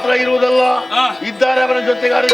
ಮಾತ್ರ ಇರುವುದಲ್ಲ ಇದ್ದಾರೆ ಅವರ ಜೊತೆಗಾರ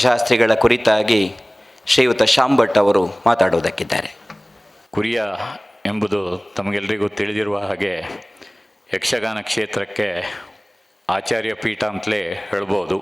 ಶಾಸ್ತ್ರಿಗಳ ಕುರಿತಾಗಿ ಶ್ರೀಯುತ ಶಾಂಭಟ್ ಅವರು ಮಾತಾಡುವುದಕ್ಕಿದ್ದಾರೆ. ಕುರಿಯ ಎಂಬುದು ತಮಗೆಲ್ಲರಿಗೂ ತಿಳಿದಿರುವ ಹಾಗೆ ಯಕ್ಷಗಾನ ಕ್ಷೇತ್ರಕ್ಕೆ ಆಚಾರ್ಯ ಪೀಠ ಅಂತಲೇ ಹೇಳ್ಬೋದು.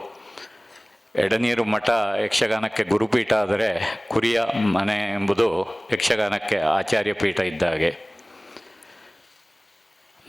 ಎಡನೀರು ಮಠ ಯಕ್ಷಗಾನಕ್ಕೆ ಗುರುಪೀಠ ಆದರೆ ಕುರಿಯ ಮನೆ ಎಂಬುದು ಯಕ್ಷಗಾನಕ್ಕೆ ಆಚಾರ್ಯ ಪೀಠ ಇದ್ದ ಹಾಗೆ.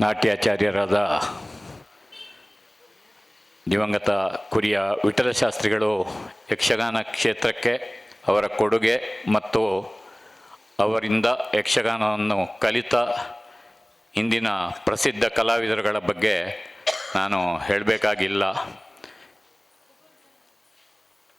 ನಾಟ್ಯಾಚಾರ್ಯರಾದ ದಿವಂಗತ ಕುರಿಯ ವಿಠಲ ಶಾಸ್ತ್ರಿಗಳು ಯಕ್ಷಗಾನ ಕ್ಷೇತ್ರಕ್ಕೆ ಅವರ ಕೊಡುಗೆ ಮತ್ತು ಅವರಿಂದ ಯಕ್ಷಗಾನವನ್ನು ಕಲಿತ ಇಂದಿನ ಪ್ರಸಿದ್ಧ ಕಲಾವಿದರುಗಳ ಬಗ್ಗೆ ನಾನು ಹೇಳಬೇಕಾಗಿಲ್ಲ.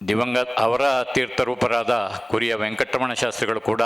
ದಿವಂಗ, ಅವರ ತೀರ್ಥರೂಪರಾದ ಕುರಿಯ ವೆಂಕಟರಮಣ ಶಾಸ್ತ್ರಿಗಳು ಕೂಡ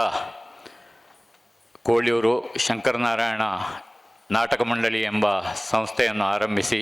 ಕೋಳಿಯೂರು ಶಂಕರನಾರಾಯಣ ನಾಟಕ ಮಂಡಳಿ ಎಂಬ ಸಂಸ್ಥೆಯನ್ನು ಆರಂಭಿಸಿ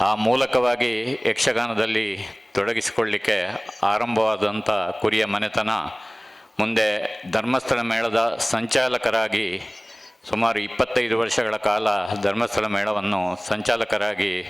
ಆ ಮೂಲಕವಾಗಿ ಯಕ್ಷಗಾನದಲ್ಲಿ ತೊಡಗಿಸಿಕೊಳ್ಳಿಕ್ಕೆ ಆರಂಭವಾದಂಥ ಕುರಿಯ ಮನೆತನ, ಮುಂದೆ ಧರ್ಮಸ್ಥಳ ಮೇಳದ ಸಂಚಾಲಕರಾಗಿ ಸುಮಾರು ಇಪ್ಪತ್ತೈದು ವರ್ಷಗಳ ಕಾಲ ಧರ್ಮಸ್ಥಳ ಮೇಳವನ್ನು ಸಂಚಾಲಕರಾಗಿ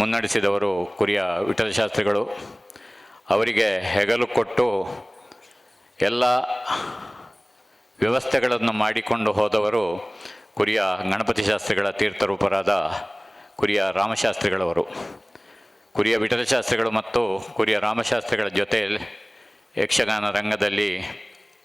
ಮುನ್ನಡೆಸಿದವರು ಕುರಿಯ ವಿಠಲಶಾಸ್ತ್ರಿಗಳು. ಅವರಿಗೆ ಹೆಗಲು ಕೊಟ್ಟು ಎಲ್ಲ ವ್ಯವಸ್ಥೆಗಳನ್ನು ಮಾಡಿಕೊಂಡು ಹೋದವರು ಕುರಿಯ ಗಣಪತಿ ಶಾಸ್ತ್ರಿಗಳ ತೀರ್ಥರೂಪರಾದ ಕುರಿಯ ರಾಮಶಾಸ್ತ್ರಿಗಳವರು. ಕುರಿಯ ವಿಠಲ ಶಾಸ್ತ್ರಿಗಳು ಮತ್ತು ಕುರಿಯ ರಾಮಶಾಸ್ತ್ರಿಗಳ ಜೊತೆ ಯಕ್ಷಗಾನ ರಂಗದಲ್ಲಿ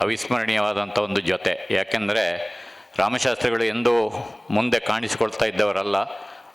ಅವಿಸ್ಮರಣೀಯವಾದಂಥ ಒಂದು ಜೊತೆ. ಯಾಕೆಂದರೆ ರಾಮಶಾಸ್ತ್ರಿಗಳು ಎಂದೂ ಮುಂದೆ ಕಾಣಿಸಿಕೊಳ್ತಾ ಇದ್ದವರಲ್ಲ.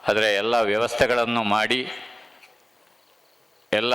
ಆದರೆ ಎಲ್ಲ ವ್ಯವಸ್ಥೆಗಳನ್ನು ಮಾಡಿ ಎಲ್ಲ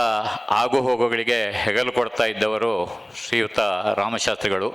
ಆಗುಹೋಗುಗಳಿಗೆ ಹೆಗಲು ಕೊಡ್ತಾ ಇದ್ದವರು ಶ್ರೀಯುತ ರಾಮಶಾಸ್ತ್ರಿಗಳು.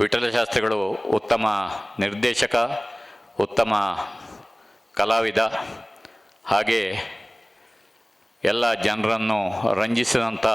ವಿಠಲ ಶಾಸ್ತ್ರಿಗಳು ಉತ್ತಮ ನಿರ್ದೇಶಕ, ಉತ್ತಮ ಕಲಾವಿದ ಹಾಗೆ ಎಲ್ಲ ಜನರನ್ನು ರಂಜಿಸಿದಂಥ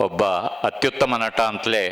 ಒಬ್ಬ ಅತ್ಯುತ್ತಮ ನಟ ಅಂತಲೇ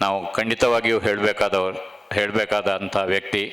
ನಾವು ಖಂಡಿತವಾಗಿಯೂ ಹೇಳಬೇಕಾದವರು, ಹೇಳಬೇಕಾದಂಥ ವ್ಯಕ್ತಿ.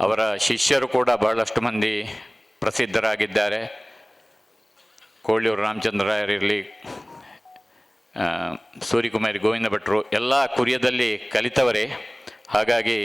ಅವರ ಶಿಷ್ಯರು ಕೂಡ ಬಹಳಷ್ಟು ಮಂದಿ ಪ್ರಸಿದ್ಧರಾಗಿದ್ದಾರೆ. ಕೋಳಿಯೂರು ರಾಮಚಂದ್ರಾಯರಿರಲಿ ಸೂರ್ಯಕುಮಾರಿ ಗೋವಿಂದ ಭಟ್ರು ಎಲ್ಲ ಕುರಿಯದಲ್ಲಿ ಕಲಿತವರೇ. ಹಾಗಾಗಿ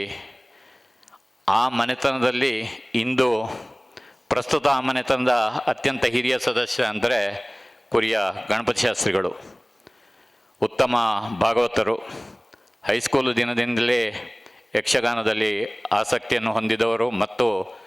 ಆ ಮನೆತನದಲ್ಲಿ ಇಂದು ಪ್ರಸ್ತುತ ಆ ಮನೆತನದ ಅತ್ಯಂತ ಹಿರಿಯ ಸದಸ್ಯ ಅಂದರೆ ಕುರಿಯ ಗಣಪತಿ ಶಾಸ್ತ್ರಿಗಳು. ಉತ್ತಮ ಭಾಗವತರು. ಹೈಸ್ಕೂಲು ದಿನದಿಂದಲೇ ಯಕ್ಷಗಾನದಲ್ಲಿ ಆಸಕ್ತಿಯನ್ನು ಹೊಂದಿದವರು ಮತ್ತು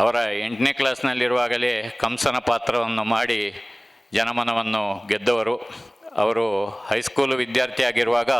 ಅವರ ಎಂಟನೇ ಕ್ಲಾಸ್ನಲ್ಲಿರುವಾಗಲೇ ಕಂಸನ ಪಾತ್ರವನ್ನು ಮಾಡಿ ಜನಮನವನ್ನು ಗೆದ್ದವರು. ಅವರು ಹೈಸ್ಕೂಲು ವಿದ್ಯಾರ್ಥಿಯಾಗಿರುವಾಗ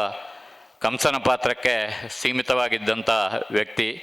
ಕಂಸನ ಪಾತ್ರಕ್ಕೆ ಸೀಮಿತವಾಗಿದ್ದಂಥ ವ್ಯಕ್ತಿ.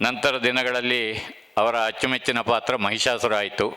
ನಂತರ ದಿನಗಳಲ್ಲಿ ಅವರ ಅಚ್ಚುಮೆಚ್ಚಿನ ಪಾತ್ರ ಮಹಿಷಾಸುರ ಆಯಿತು.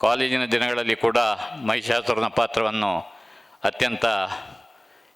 ಕಾಲೇಜಿನ ದಿನಗಳಲ್ಲಿ ಕೂಡ ಮಹಿಷಾಸುರನ ಪಾತ್ರವನ್ನು ಅತ್ಯಂತ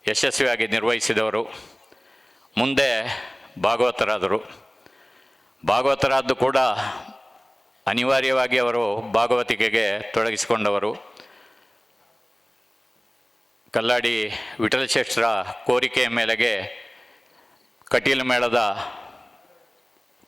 ಯಶಸ್ವಿಯಾಗಿ ನಿರ್ವಹಿಸಿದವರು. ಮುಂದೆ ಭಾಗವತರಾದರು. ಭಾಗವತರಾದ್ದು ಕೂಡ ಅನಿವಾರ್ಯವಾಗಿ ಅವರು ಭಾಗವತಿಕೆಗೆ ತೊಡಗಿಸಿಕೊಂಡವರು. ಕಲ್ಲಾಡಿ ವಿಠಲಶೇಷ್ಠರ ಕೋರಿಕೆಯ ಮೇಲೆಗೆ ಕಟೀಲ್ ಮೇಳದ,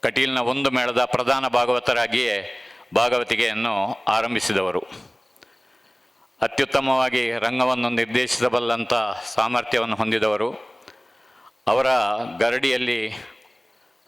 ಕಟೀಲ್ನ ಒಂದು ಮೇಳದ ಪ್ರಧಾನ ಭಾಗವತರಾಗಿಯೇ ಭಾಗವತಿಕೆಯನ್ನು ಆರಂಭಿಸಿದವರು. ಅತ್ಯುತ್ತಮವಾಗಿ ರಂಗವನ್ನು ನಿರ್ದೇಶಿಸಬಲ್ಲಂಥ ಸಾಮರ್ಥ್ಯವನ್ನು ಹೊಂದಿದವರು. ಅವರ ಗರಡಿಯಲ್ಲಿ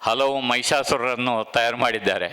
ಹಲವು ಮಹಿಷಾಸುರರನ್ನು ತಯಾರು ಮಾಡಿದ್ದಾರೆ.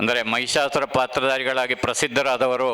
ಅಂದರೆ ಮಹಿಷಾಸುರ ಪಾತ್ರಧಾರಿಗಳಾಗಿ ಪ್ರಸಿದ್ಧರಾದವರು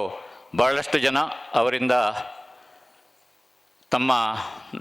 ಬಹಳಷ್ಟು ಜನ ಅವರಿಂದ ತಮ್ಮ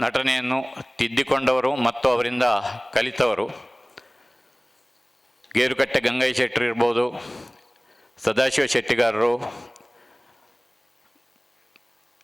ನಟನೆಯನ್ನು ತಿದ್ದಿಕೊಂಡವರು ಮತ್ತು ಅವರಿಂದ ಕಲಿತವರು. ಗೇರುಕಟ್ಟೆ ಗಂಗೈ ಶೆಟ್ಟರು ಇರ್ಬೋದು, ಸದಾಶಿವ ಶೆಟ್ಟಿಗಾರರು,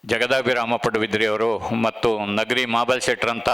ಜಗದಾಭಿರಾಮ ಪಡುಬಿದ್ರಿಯವರು ಮತ್ತು ನಗರಿ ಮಾಬಲ್ ಶೆಟ್ಟರಂತ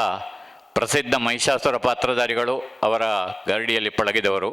ಪ್ರಸಿದ್ಧ ಮಹಿಷಾಸುರ ಪಾತ್ರಧಾರಿಗಳು ಅವರ ಗರಡಿಯಲ್ಲಿ ಪಳಗಿದವರು.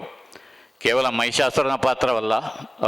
ಕೇವಲ ಮಹಿಷಾಸುರನ ಪಾತ್ರವಲ್ಲ,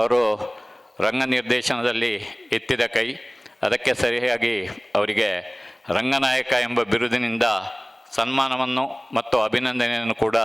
ಅವರು ರಂಗ ನಿರ್ದೇಶನದಲ್ಲಿ ಎತ್ತಿದ ಕೈ. ಅದಕ್ಕೆ ಸರಿಯಾಗಿ ಅವರಿಗೆ ರಂಗನಾಯಕ ಎಂಬ ಬಿರುದಿನಿಂದ ಸನ್ಮಾನವನ್ನು ಮತ್ತು ಅಭಿನಂದನೆಯನ್ನು ಕೂಡ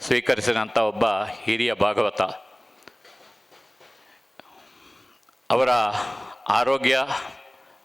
ಸ್ವೀಕರಿಸಿದಂಥ ಒಬ್ಬ ಹಿರಿಯ ಭಾಗವತ. ಅವರ ಆರೋಗ್ಯ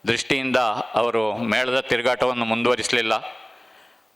ದೃಷ್ಟಿಯಿಂದ ಅವರು ಮೇಳದ ತಿರುಗಾಟವನ್ನು ಮುಂದುವರಿಸಲಿಲ್ಲ.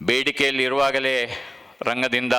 ಬೇಡಿಕೆಯಲ್ಲಿ ಇರುವಾಗಲೇ ರಂಗದಿಂದ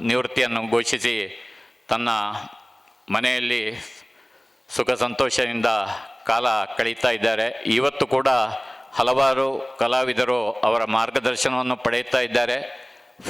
ನಿವೃತ್ತಿಯನ್ನು ಘೋಷಿಸಿ ತನ್ನ ಮನೆಯಲ್ಲಿ ಸುಖ ಸಂತೋಷದಿಂದ ಕಾಲ ಕಳೀತಾ ಇದ್ದಾರೆ. ಇವತ್ತು ಕೂಡ ಹಲವಾರು ಕಲಾವಿದರು ಅವರ ಮಾರ್ಗದರ್ಶನವನ್ನು ಪಡೆಯುತ್ತಾ ಇದ್ದಾರೆ.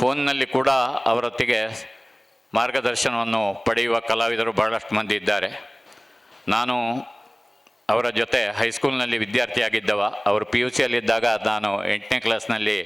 ಫೋನ್ನಲ್ಲಿ ಕೂಡ ಅವರೊತ್ತಿಗೆ ಮಾರ್ಗದರ್ಶನವನ್ನು ಪಡೆಯುವ ಕಲಾವಿದರು ಬಹಳಷ್ಟು ಮಂದಿ ಇದ್ದಾರೆ. ನಾನು ಅವರ ಜೊತೆ ಹೈಸ್ಕೂಲ್ನಲ್ಲಿ ವಿದ್ಯಾರ್ಥಿಯಾಗಿದ್ದವ. ಅವರು ಪಿ ಯು ಸಿಯಲ್ಲಿದ್ದಾಗ ನಾನು ಎಂಟನೇ ಕ್ಲಾಸ್ನಲ್ಲಿ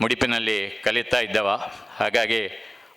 ಮುಡಿಪಿನಲ್ಲಿ ಕಲಿತಾ ಇದ್ದವ. ಹಾಗಾಗಿ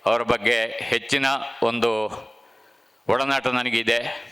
ಅವರ ಬಗ್ಗೆ ಹೆಚ್ಚಿನ ಒಂದು ಒಡನಾಟ ನನಗಿದೆ.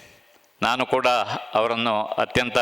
ನಾನು ಕೂಡ ಅವರನ್ನು ಅತ್ಯಂತ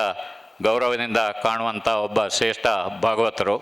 ಗೌರವದಿಂದ ಕಾಣುವಂಥ ಒಬ್ಬ ಶ್ರೇಷ್ಠ ಭಾಗವತರು.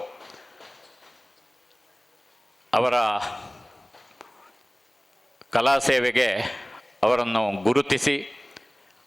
ಅವರ ಕಲಾ ಸೇವೆಗೆ ಅವರನ್ನು ಗುರುತಿಸಿ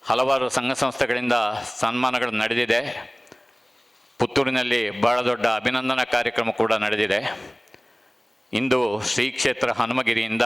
ಹಲವಾರು ಸಂಘ ಸಂಸ್ಥೆಗಳಿಂದ ಸನ್ಮಾನಗಳು ನಡೆದಿದೆ. ಪುತ್ತೂರಿನಲ್ಲಿ ಬಹಳ ದೊಡ್ಡ ಅಭಿನಂದನಾ ಕಾರ್ಯಕ್ರಮ ಕೂಡ ನಡೆದಿದೆ. ಇಂದು ಶ್ರೀ ಕ್ಷೇತ್ರ ಹನುಮಗಿರಿಯಿಂದ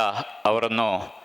ಅವರನ್ನು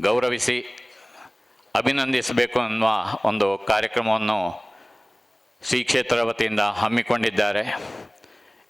ಗೌರವಿಸಿ ಅಭಿನಂದಿಸಬೇಕು ಅನ್ನುವ ಒಂದು ಕಾರ್ಯಕ್ರಮವನ್ನು ಶ್ರೀ ಕ್ಷೇತ್ರ ವತಿಯಿಂದ ಹಮ್ಮಿಕೊಂಡಿದ್ದಾರೆ.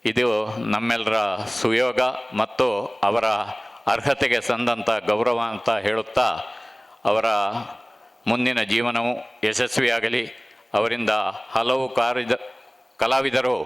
ಇದು ನಮ್ಮೆಲ್ಲರ ಸುಯೋಗ ಮತ್ತು ಅವರ ಅರ್ಹತೆಗೆ ಸಂದಂಥ ಗೌರವ ಅಂತ ಹೇಳುತ್ತಾ ಅವರ ಮುಂದಿನ ಜೀವನವು ಯಶಸ್ವಿಯಾಗಲಿ. ಅವರಿಂದ ಹಲವು ಕಾರಿದ ಕಲಾವಿದರು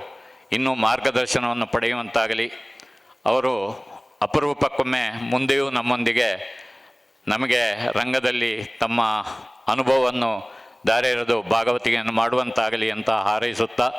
ಇನ್ನೂ ಮಾರ್ಗದರ್ಶನವನ್ನು ಪಡೆಯುವಂತಾಗಲಿ. ಅವರು ಅಪರೂಪಕ್ಕೊಮ್ಮೆ ಮುಂದೆಯೂ ನಮ್ಮೊಂದಿಗೆ ನಮಗೆ ರಂಗದಲ್ಲಿ ತಮ್ಮ ಅನುಭವವನ್ನು ದಾರೆ ಇರೋದು ಭಾಗವತಿಗೆಯನ್ನು ಮಾಡುವಂತಾಗಲಿ ಅಂತ ಹಾರೈಸುತ್ತಾ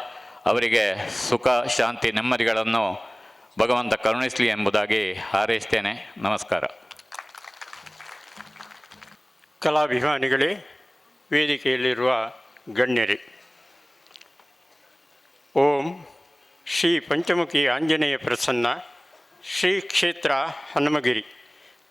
ಅವರಿಗೆ ಸುಖ, ಶಾಂತಿ, ನೆಮ್ಮದಿಗಳನ್ನು ಭಗವಂತ ಕರುಣಿಸಲಿ ಎಂಬುದಾಗಿ ಹಾರೈಸ್ತೇನೆ. ನಮಸ್ಕಾರ. ಕಲಾಭಿಮಾನಿಗಳೇ, ವೇದಿಕೆಯಲ್ಲಿರುವ ಗಣ್ಯರೇ, ಓಂ ಶ್ರೀ ಪಂಚಮುಖಿ ಆಂಜನೇಯ ಪ್ರಸನ್ನ ಶ್ರೀ ಕ್ಷೇತ್ರ ಹನುಮಗಿರಿ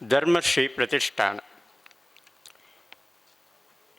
ಧರ್ಮಶ್ರೀ ಪ್ರತಿಷ್ಠಾನ.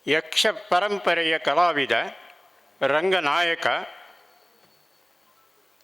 ಯಕ್ಷ ಪರಂಪರೆಯ ಕಲಾವಿದ, ರಂಗನಾಯಕ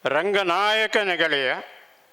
ರಂಗನಾಯಕನಗಳೆಯ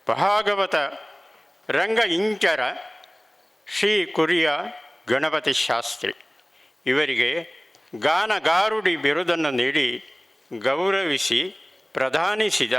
ಭಾಗವತ, ರಂಗ ಇಂಚರ, ಶ್ರೀ ಕುರಿಯ ಗಣಪತಿ ಶಾಸ್ತ್ರಿ. ಇವರಿಗೆ ಗಾನಗಾರುಡಿ ಬಿರುದನ್ನು ನೀಡಿ ಗೌರವಿಸಿ ಪ್ರಧಾನಿಸಿದ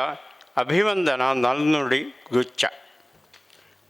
ಅಭಿವಂದನ ನಲ್ನುಡಿ ಗುಚ್ಛ.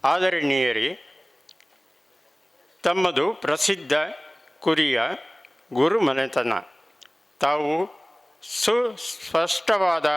ಆದರಣೀಯರಿ, ತಮ್ಮದು ಪ್ರಸಿದ್ಧ ಕುರಿಯ ಗುರುಮನೆತನ. ತಾವು ಸುಸ್ಪಷ್ಟವಾದ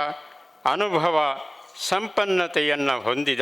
ಅನುಭವ, ಸಂಪನ್ನತೆಯನ್ನು ಹೊಂದಿದ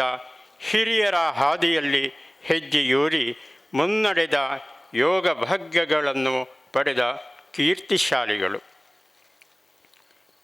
ಹಿರಿಯರ ಹಾದಿಯಲ್ಲಿ ಹೆಜ್ಜೆಯೂರಿ ಮುನ್ನಡೆದ ಯೋಗ ಭಾಗ್ಯಗಳನ್ನು ಪಡೆದ ಕೀರ್ತಿಶಾಲಿಗಳು.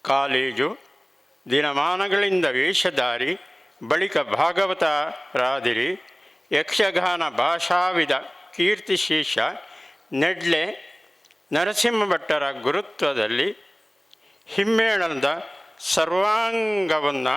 ಕಾಲೇಜು ದಿನಮಾನಗಳಿಂದ ವೇಷಧಾರಿ, ಬಳಿಕ ಭಾಗವತರಾದಿರಿ, ಯಕ್ಷಗಾನ ಭಾಷಾವಿದ ಕೀರ್ತಿಶೇಷ ನೆಡ್ಲೆ ನರಸಿಂಹಭಟ್ಟರ ಗುರುತ್ವದಲ್ಲಿ ಹಿಮ್ಮೇಳನದ ಸರ್ವಾಂಗವನ್ನು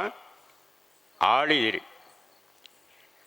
ಆಳಿದಿರಿ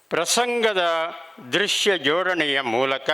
ಪ್ರಸಂಗದ ದೃಶ್ಯ ಜೋಡಣೆಯ ಮೂಲಕ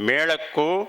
ಮೇಳಕ್ಕೂ,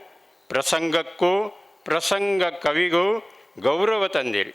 ಪ್ರಸಂಗಕ್ಕೂ, ಪ್ರಸಂಗ ಕವಿಗೂ ಗೌರವ ತಂದಿರಿ.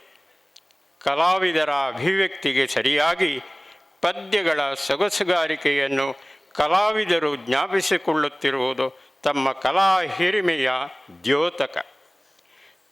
ಕಲಾವಿದರ ಅಭಿವ್ಯಕ್ತಿಗೆ ಸರಿಯಾಗಿ ಪದ್ಯಗಳ ಸೊಗಸುಗಾರಿಕೆಯನ್ನು ಕಲಾವಿದರು ಜ್ಞಾಪಿಸಿಕೊಳ್ಳುತ್ತಿರುವುದು ತಮ್ಮ ಕಲಾ ಹಿರಿಮೆಯ ದ್ಯೋತಕ.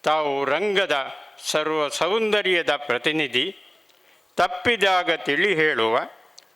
ತಾವು ರಂಗದ ಸರ್ವ ಸೌಂದರ್ಯದ ಪ್ರತಿನಿಧಿ. ತಪ್ಪಿದಾಗ ತಿಳಿ ಹೇಳುವ,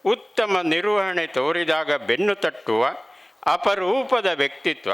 ಉತ್ತಮ ನಿರ್ವಹಣೆ ತೋರಿದಾಗ ಬೆನ್ನು ತಟ್ಟುವ, ಅಪರೂಪದ ವ್ಯಕ್ತಿತ್ವ.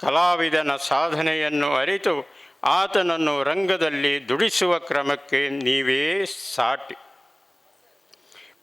ಕಲಾವಿದನ ಸಾಧನೆಯನ್ನು ಅರಿತು ಆತನನ್ನು ರಂಗದಲ್ಲಿ ದುಡಿಸುವ ಕ್ರಮಕ್ಕೆ ನೀವೇ ಸಾಟಿ.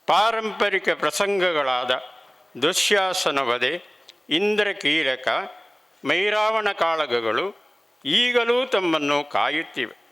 ಪಾರಂಪರಿಕ ಪ್ರಸಂಗಗಳಾದ ದುಶ್ಯಾಸನ ವಧೆ ಇಂದ್ರಕೀಲಕ ಮೈರಾವಣ ಕಾಳಗಗಳು ಈಗಲೂ ತಮ್ಮನ್ನು ಕಾಯುತ್ತಿವೆ.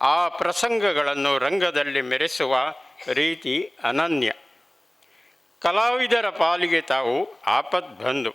ಆ ಪ್ರಸಂಗಗಳನ್ನು ರಂಗದಲ್ಲಿ ಮೆರೆಸುವ ರೀತಿ ಅನನ್ಯ. ಕಲಾವಿದರ ಪಾಲಿಗೆ ತಾವು ಆಪದ್ಬಂಧು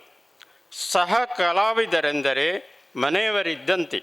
ಸಹ ಕಲಾವಿದರೆಂದರೆ ಮನೆಯವರಿದ್ದಂತೆ.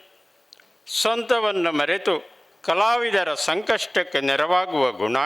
ಸ್ವಂತವನ್ನು ಮರೆತು ಕಲಾವಿದರ ಸಂಕಷ್ಟಕ್ಕೆ ನೆರವಾಗುವ ಗುಣ,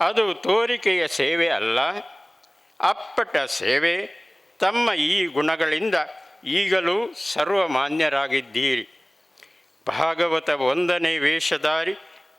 ಅದು ತೋರಿಕೆಯ ಸೇವೆ ಅಲ್ಲ, ಅಪ್ಪಟ ಸೇವೆ ತಮ್ಮ ಈ ಗುಣಗಳಿಂದ ಈಗಲೂ ಸರ್ವಮಾನ್ಯರಾಗಿದ್ದೀರಿ. ಭಾಗವತ ಒಂದನೇ ವೇಷಧಾರಿ,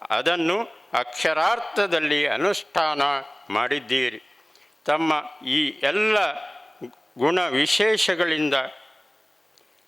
ಅದನ್ನು ಅಕ್ಷರಾರ್ಥದಲ್ಲಿ ಅನುಷ್ಠಾನ ಮಾಡಿದ್ದೀರಿ. ತಮ್ಮ ಈ ಎಲ್ಲ ಗುಣ ವಿಶೇಷಗಳಿಂದ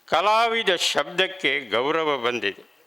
ಕಲಾವಿದ ಶಬ್ದಕ್ಕೆ ಗೌರವ ಬಂದಿದೆ.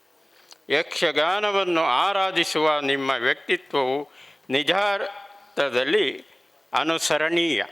ಯಕ್ಷಗಾನವನ್ನು ಆರಾಧಿಸುವ ನಿಮ್ಮ ವ್ಯಕ್ತಿತ್ವವು ನಿಜಾರ್ಥದಲ್ಲಿ ಅನುಸರಣೀಯ.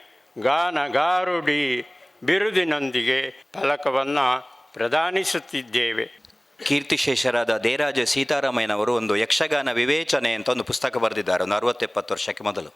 ಗಾನಗಾರುಡಿ ಬಿರುದಿನೊಂದಿಗೆ ಫಲಕವನ್ನು ಪ್ರದಾನಿಸುತ್ತಿದ್ದೇವೆ. ಕೀರ್ತಿಶೇಷರಾದ ದೇರಾಜ ಸೀತಾರಾಮಯ್ಯನವರು ಒಂದು ಯಕ್ಷಗಾನ ವಿವೇಚನೆ ಅಂತ ಒಂದು ಪುಸ್ತಕ ಬರೆದಿದ್ದಾರೆ, ಒಂದು ಅರವತ್ತೆಪ್ಪತ್ತು ವರ್ಷಕ್ಕೆ ಮೊದಲು.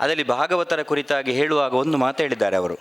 ಅದರಲ್ಲಿ ಭಾಗವತರ ಕುರಿತಾಗಿ ಹೇಳುವಾಗ ಒಂದು ಮಾತು ಹೇಳಿದ್ದಾರೆ ಅವರು.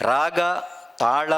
ರಾಗ, ತಾಳ,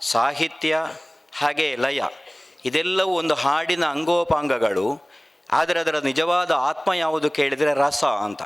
ಸಾಹಿತ್ಯ, ಹಾಗೆ ಲಯ, ಇದೆಲ್ಲವೂ ಒಂದು ಹಾಡಿನ ಅಂಗೋಪಾಂಗಗಳು, ಆದರೆ ಅದರ ನಿಜವಾದ ಆತ್ಮ ಯಾವುದು ಕೇಳಿದರೆ ರಸ ಅಂತ.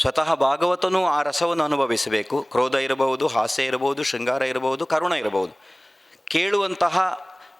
ಸ್ವತಃ ಭಾಗವತನೂ ಆ ರಸವನ್ನು ಅನುಭವಿಸಬೇಕು. ಕ್ರೋಧ ಇರಬಹುದು, ಹಾಸ್ಯ ಇರಬಹುದು, ಶೃಂಗಾರ ಇರಬಹುದು, ಕರುಣ ಇರಬಹುದು. ಕೇಳುವಂತಹ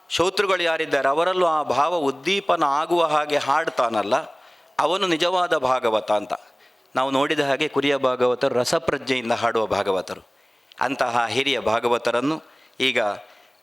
ಶ್ರೋತೃಗಳು ಯಾರಿದ್ದಾರೆ? ಅವರಲ್ಲೂ ಆ ಭಾವ ಉದ್ದೀಪನ ಆಗುವ ಹಾಗೆ ಹಾಡ್ತಾನಲ್ಲ, ಅವನು ನಿಜವಾದ ಭಾಗವತ ಅಂತ. ನಾವು ನೋಡಿದ ಹಾಗೆ ಕುರಿಯ ಭಾಗವತರು, ರಸಪ್ರಜ್ಞೆಯಿಂದ ಹಾಡುವ ಭಾಗವತರು. ಅಂತಹ ಹಿರಿಯ ಭಾಗವತರನ್ನು ಈಗ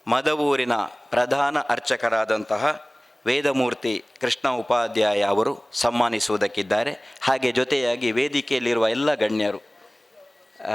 ಮದವೂರಿನ ಪ್ರಧಾನ ಅರ್ಚಕರಾದಂತಹ ವೇದಮೂರ್ತಿ ಕೃಷ್ಣ ಉಪಾಧ್ಯಾಯ ಅವರು ಸಮ್ಮಾನಿಸುವುದಕ್ಕಿದ್ದಾರೆ. ಹಾಗೆ ಜೊತೆಯಾಗಿ ವೇದಿಕೆಯಲ್ಲಿರುವ ಎಲ್ಲ ಗಣ್ಯರು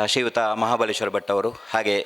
ಶ್ರೀಯುತ ಮಹಾಬಲೇಶ್ವರ ಭಟ್ ಅವರು, ಹಾಗೆ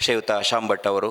ಶ್ರೀಯುತ ಶ್ಯಾಮ್ ಭಟ್ ಅವರು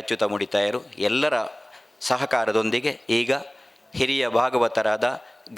ಅಚ್ಯುತ ಮುಡಿತಾಯರು, ಎಲ್ಲರ ಸಹಕಾರದೊಂದಿಗೆ ಈಗ ಹಿರಿಯ ಭಾಗವತರಾದ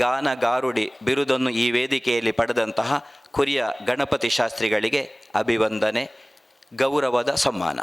ಗಾನಗಾರುಡಿ ಬಿರುದನ್ನು ಈ ವೇದಿಕೆಯಲ್ಲಿ ಪಡೆದಂತಹ ಕುರಿಯ ಗಣಪತಿ ಶಾಸ್ತ್ರಿಗಳಿಗೆ ಅಭಿವಂದನೆ, ಗೌರವದ ಸಮ್ಮಾನ.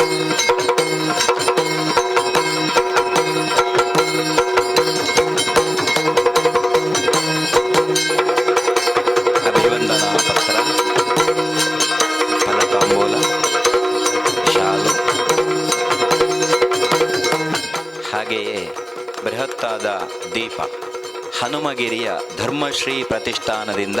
ಧರ್ಮಶ್ರೀ ಪ್ರತಿಷ್ಠಾನದಿಂದ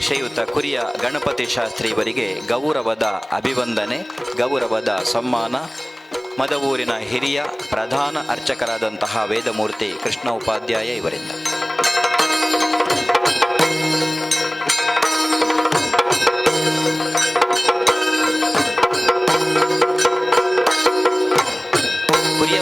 ಶ್ರೀಯುತ ಕುರಿಯ ಗಣಪತಿ ಶಾಸ್ತ್ರಿ ಇವರಿಗೆ ಗೌರವದ ಅಭಿವಂದನೆ, ಗೌರವದ ಸಮ್ಮಾನ, ಮದವೂರಿನ ಹಿರಿಯ ಪ್ರಧಾನ ಅರ್ಚಕರಾದಂತಹ ವೇದಮೂರ್ತಿ ಕೃಷ್ಣ ಉಪಾಧ್ಯಾಯ ಇವರಿಂದ.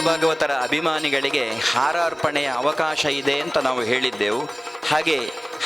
ಭಾಗವತರ ಅಭಿಮಾನಿಗಳಿಗೆ ಹಾರಾರ್ಪಣೆಯ ಅವಕಾಶ ಇದೆ ಅಂತ ನಾವು ಹೇಳಿದ್ದೆವು. ಹಾಗೆ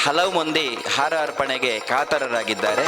ಹಲವು ಮಂದಿ ಹಾರ ಅರ್ಪಣೆಗೆ ಕಾತರರಾಗಿದ್ದಾರೆ.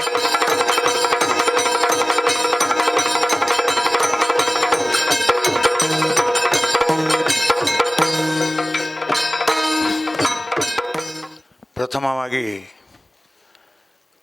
ಪ್ರಥಮವಾಗಿ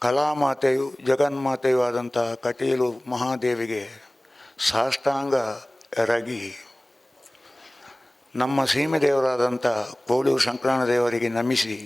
ಕಲಾಮಾತೆಯು, ಜಗನ್ಮಾತೆಯು ಆದಂತಹ ಕಟೀಲು ಮಹಾದೇವಿಗೆ ಸಾಷ್ಟಾಂಗ ಎರಗಿ ನಮ್ಮ ಸೀಮೆ ದೇವರಾದಂಥ ಕೋಳೂರು ಶಂಕರಣ ದೇವರಿಗೆ ನಮಿಸಿ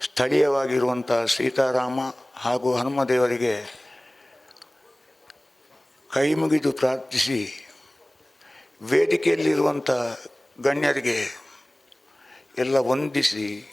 ಸ್ಥಳೀಯವಾಗಿರುವಂಥ ಸೀತಾರಾಮ ಹಾಗೂ ಹನುಮ ದೇವರಿಗೆ ಕೈ ಮುಗಿದು ಪ್ರಾರ್ಥಿಸಿ ವೇದಿಕೆಯಲ್ಲಿರುವಂಥ ಗಣ್ಯರಿಗೆ ಎಲ್ಲ ವಂದಿಸಿ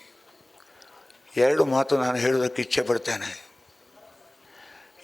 ಎರಡು ಮಾತು ನಾನು ಹೇಳೋದಕ್ಕೆ ಇಚ್ಛೆ ಪಡ್ತೇನೆ.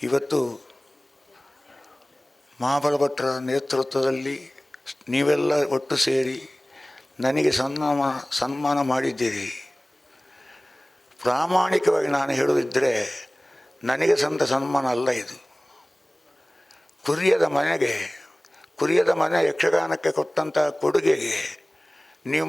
ಇವತ್ತು ಮಹಾಬಲಭಟ್ರ ನೇತೃತ್ವದಲ್ಲಿ ನೀವೆಲ್ಲ ಒಟ್ಟು ಸೇರಿ ನನಗೆ ಸನ್ಮಾನ ಸನ್ಮಾನ ಮಾಡಿದ್ದೀರಿ. ಪ್ರಾಮಾಣಿಕವಾಗಿ ನಾನು ಹೇಳುವುದಿದ್ದರೆ ನನಗೆ ಸಂತ ಸನ್ಮಾನ ಅಲ್ಲ ಇದು. ಕುರಿಯದ ಮನೆಗೆ, ಕುರಿಯದ ಮನೆ ಯಕ್ಷಗಾನಕ್ಕೆ ಕೊಟ್ಟಂಥ ಕೊಡುಗೆಗೆ ನೀವು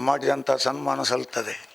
ಮಾಡಿದಂಥ ಸನ್ಮಾನ ಸಲ್ತದೆ.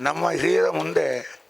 ನಮ್ಮ ಹಿರಿಯರ ಮುಂದೆ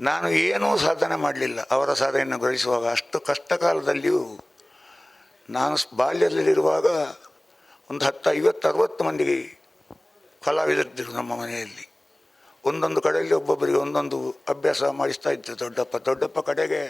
ನಾನು ಏನೂ ಸಾಧನೆ ಮಾಡಲಿಲ್ಲ. ಅವರ ಸಾಧನೆಯನ್ನು ಗ್ರಹಿಸುವಾಗ ಅಷ್ಟು ಕಷ್ಟ ಕಾಲದಲ್ಲಿಯೂ ನಾನು ಬಾಲ್ಯದಲ್ಲಿರುವಾಗ ಒಂದು ಹತ್ತು ಐವತ್ತು ಅರವತ್ತು ಮಂದಿಗೆ ಕಲಾವಿದರಿದ್ದರು ನಮ್ಮ ಮನೆಯಲ್ಲಿ. ಒಂದೊಂದು ಕಡೆಯಲ್ಲಿ ಒಬ್ಬೊಬ್ಬರಿಗೆ ಒಂದೊಂದು ಅಭ್ಯಾಸ ಮಾಡಿಸ್ತಾ ಇತ್ತು ದೊಡ್ಡಪ್ಪ. ದೊಡ್ಡಪ್ಪ ಕಡೆಗೆ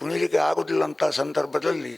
ಕುಣಿಲಿಕ್ಕೆ ಆಗೋದಿಲ್ಲ ಅಂತ ಸಂದರ್ಭದಲ್ಲಿ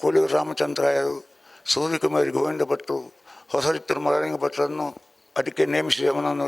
ಕೋಳಿಯೂರು ರಾಮಚಂದ್ರಾಯರು, ಸೂರ್ಯಕುಮಾರಿ ಗೋವಿಂದ ಭಟ್ರು ಹೊಸರಿತ್ತರು ಮರಲಿಂಗ ಭಟ್ರನ್ನು ಅದಕ್ಕೆ ನೇಮಿಸಿ ಅವನನ್ನು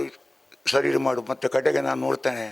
ಸರಿ ಮಾಡು, ಮತ್ತು ಕಡೆಗೆ ನಾನು ನೋಡ್ತೇನೆ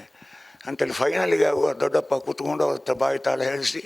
ಅಂತೇಳಿ ಫೈನಲಿಗೆ ದೊಡ್ಡಪ್ಪ ಕೂತ್ಕೊಂಡು ಅವ್ರ ಬಾಯಿ ತಾಳ ಹೇಳಿಸಿ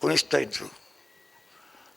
ಕುಣಿಸ್ತಾ ಇದ್ರು.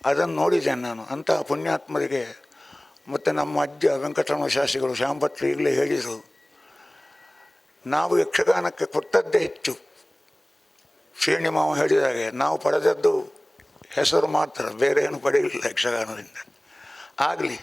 ಅದನ್ನು ನೋಡಿದ್ದೇನೆ ನಾನು. ಅಂತಹ ಪುಣ್ಯಾತ್ಮರಿಗೆ ಮತ್ತು ನಮ್ಮ ಅಜ್ಜ ವೆಂಕಟರಮಣ ಶಾಸ್ತ್ರಿಗಳು ಶ್ಯಾಂಭಟ್ರು ಈಗಲೇ ಹೇಳಿದರು ನಾವು ಯಕ್ಷಗಾನಕ್ಕೆ ಕೊಟ್ಟದ್ದೇ ಹೆಚ್ಚು. ಶ್ರೇಣಿ ಮಾವ ಹೇಳಿದಾಗೆ ನಾವು ಪಡೆದದ್ದು ಹೆಸರು ಮಾತ್ರ, ಬೇರೆ ಏನು ಪಡೆಯಲಿಲ್ಲ ಯಕ್ಷಗಾನದಿಂದ. ಆಗಲಿ,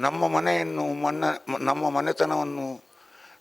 ನಮ್ಮ ಮನೆಯನ್ನು, ಮನ್ನ, ನಮ್ಮ ಮನೆತನವನ್ನು,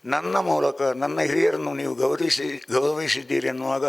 ನನ್ನ ಮೂಲಕ, ನನ್ನ ಹಿರಿಯರನ್ನು ನೀವು ಗೌರವಿಸಿ, ಗೌರವಿಸಿದ್ದೀರಿ ಎನ್ನುವಾಗ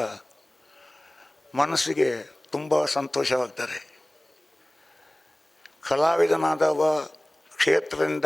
ಮನಸ್ಸಿಗೆ ತುಂಬ ಸಂತೋಷವಾಗ್ತಾರೆ ಕಲಾವಿದನಾದವ ಕ್ಷೇತ್ರದಿಂದ,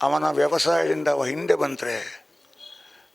ಅವನ ವ್ಯವಸಾಯದಿಂದ ಅವ ಹಿಂದೆ ಬಂದರೆ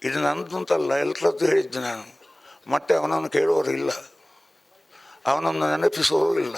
ಇದು ನನ್ನದು ಅಂತಲ್ಲ ಎಲ್ಲರದ್ದು ಹೇಳಿದ್ದು ನಾನು. ಮತ್ತೆ ಅವನನ್ನು ಕೇಳುವವರು ಇಲ್ಲ. ಅವನನ್ನು ನೆನಪಿಸುವವರು ಇಲ್ಲ.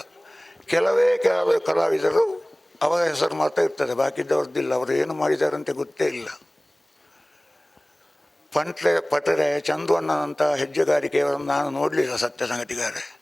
ಕೆಲವೇ ಕೆಲವೇ ಕಲಾವಿದರು ಅವರ ಹೆಸರು ಮಾತ್ರ ಇರ್ತದೆ ಬಾಕಿದ್ದವ್ರದ್ದಿಲ್ಲ ಅವರು ಏನು ಮಾಡಿದಾರಂತೆ ಗೊತ್ತೇ ಇಲ್ಲ. ಪಂಟ್ರೆ, ಪಟರೆ ಚಂದುವಣ್ಣನಂಥ ಹೆಜ್ಜೆಗಾರಿಕೆಯವರನ್ನು ನಾನು ನೋಡಲಿಲ್ಲ ಸತ್ಯ ಸಂಗತಿಗಾರೆ.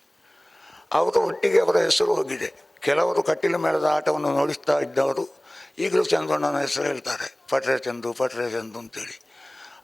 ಅವರು ಒಟ್ಟಿಗೆ ಅವರ ಹೆಸರು ಹೋಗಿದೆ. ಕೆಲವರು ಕಟ್ಟಿಲ ಮೇಳದ ಆಟವನ್ನು ನೋಡಿಸ್ತಾ ಇದ್ದವರು ಈಗಲೂ ಚಂದ್ರಣ್ಣನ ಹೆಸರು ಹೇಳ್ತಾರೆ. ಪಟ್ರೆ ಚಂದು ಪಟ್ರೆ ಚಂದು ಅಂತೇಳಿ.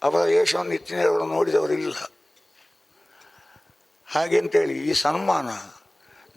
ಅವರ ಯಶವನ್ನು ಇತ್ತಿನವರು ನೋಡಿದವರಿಲ್ಲ. ಹಾಗೆ ಅಂತೇಳಿ ಈ ಸನ್ಮಾನ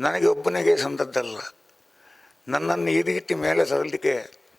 ನನಗೆ ಒಬ್ಬನಿಗೆ ಸಂದದ್ದಲ್ಲ. ನನ್ನನ್ನು ಈ ರೀತಿ ಮೇಲೆ ತರಲಿಕ್ಕೆ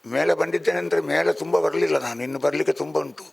ಮೇಲೆ ಬಂದಿದ್ದೇನೆ ಅಂದರೆ ಮೇಲೆ ತುಂಬ ಬರಲಿಲ್ಲ ನಾನು, ಇನ್ನು ಬರಲಿಕ್ಕೆ ತುಂಬ ಉಂಟು.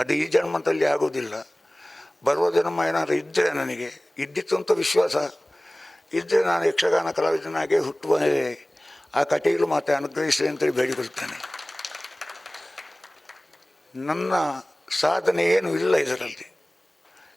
ಅದು ಈ ಜನ್ಮದಲ್ಲಿ ಆಗೋದಿಲ್ಲ ಬರುವ ಜನ್ಮ ಏನಾದರೂ ಇದ್ದರೆ ನನಗೆ, ಇದ್ದಿತ್ತು ಅಂತ ವಿಶ್ವಾಸ. ಇದ್ದರೆ ನಾನು ಯಕ್ಷಗಾನ ಕಲಾವಿದನಾಗೆ ಹುಟ್ಟುವ ಆ ಕಟೀಲು ಮಾತೆ ಅನುಗ್ರಹಿಸಿದೆ ಅಂತೇಳಿ ಬೇಡಿಕೊಳ್ತೇನೆ. ನನ್ನ ಸಾಧನೆ ಏನೂ ಇಲ್ಲ ಇದರಲ್ಲಿ.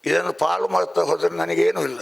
ಇದನ್ನು ಪಾಲು ಮಾಡ್ತಾ ಹೋದರೆ ನನಗೇನು ಇಲ್ಲ.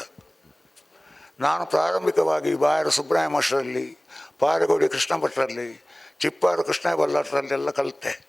ನಾನು ಪ್ರಾರಂಭಿಕವಾಗಿ ಬಾಯರ ಸುಬ್ರಾಯ ಮಾಸ್ಟರಲ್ಲಿ, ಪಾರಗೋಡಿ ಕೃಷ್ಣ ಭಟ್ರಲ್ಲಿ ಚಿಪ್ಪಾರು ಕೃಷ್ಣ ಬಲ್ಲಾಟ್ರಲ್ಲೆಲ್ಲ ಕಲಿತೆ.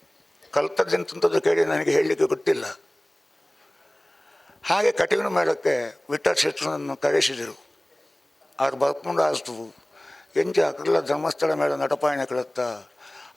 ಕಲ್ತದ್ದೆಂಥದ್ದು ಕೇಳಿ ನನಗೆ ಹೇಳಲಿಕ್ಕೆ ಗೊತ್ತಿಲ್ಲ. ಹಾಗೆ ಕಠಿಣ ಮೇಳಕ್ಕೆ ವಿಠಲ್ ಶೆಟ್ಟರನ್ನು ಕರೆಸಿದರು. ಅವ್ರು ಬರ್ಕೊಂಡು ಆಸ್ತು ಎಂಜ ಅಕಲ್ಲ ಧರ್ಮಸ್ಥಳ ಮೇಳ ನಟಪಾಯಣ ಕಳತ್ತ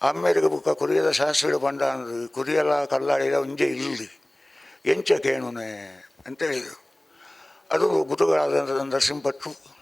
ಅಮ್ಮೇರಿಗೆ ಬುಕ್ಕ ಕುರಿಯದ ಶಾಸ್ತ್ರಿಗಳು ಬಂಡ ಅಂದ್ರು ಕುರಿಯೆಲ್ಲ ಕಲ್ಲಾಡಿದ ಒಂಜೆ ಇಲ್ಲಿ. ಎಂಚ ಕೇಣುನೆ ಅಂತ ಹೇಳಿದರು. ಅದು ಗುರುಗಳಾದ ನರಸಿಂಹಭಟ್ರು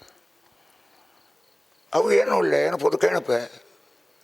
ಅವು ಏನು ಒಳ್ಳೆ, ಏನು ಪೊದು ಕೇಣಪೆ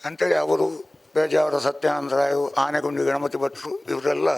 ಅಂಥೇಳಿ ಅವರು ಬೇಜಾವರ ಸತ್ಯಾನಂದರಾಯರು, ಆನೆಗುಂಡಿ ಗಣಪತಿ ಭಟ್ರು ಇವರೆಲ್ಲ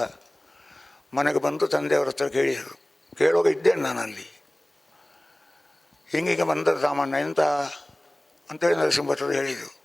ಮನೆಗೆ ಬಂದು ತಂದೆಯವರ ಹತ್ರ ಕೇಳಿದರು. ಕೇಳುವಾಗ ಇದ್ದೇನೆ ನಾನು ಅಲ್ಲಿ. ಹಿಂಗೆ ಬಂದ ಸಾಮಾನ್ಯ ಎಂತ? ಅಂತೇಳಿ ನರಸಿಂಹಭಟ್ರು ಹೇಳಿದರು.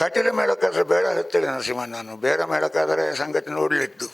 ಕಟೀಲ ಮೇಳಕ್ಕಾದರೆ ಬೇಡ ಹೇಳ್ತೇನೆ ನರಸಿಂಹ ನಾನು ಬೇರೆ ಮೇಳಕ್ಕಾದರೆ ಸಂಗತಿ ನೋಡಲಿದ್ದು.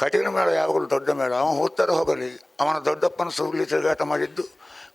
ಕಟೀಲು ಮೇಳ ಯಾವಾಗಲೂ ದೊಡ್ಡ ಮೇಳ. ಅವನು ಹೋಗ್ತಾರೆ ಹೋಗಲಿ. ಅವನ ದೊಡ್ಡಪ್ಪನ ಸುರುಳಿ ತಿರುಗಾಟ ಮಾಡಿದ್ದು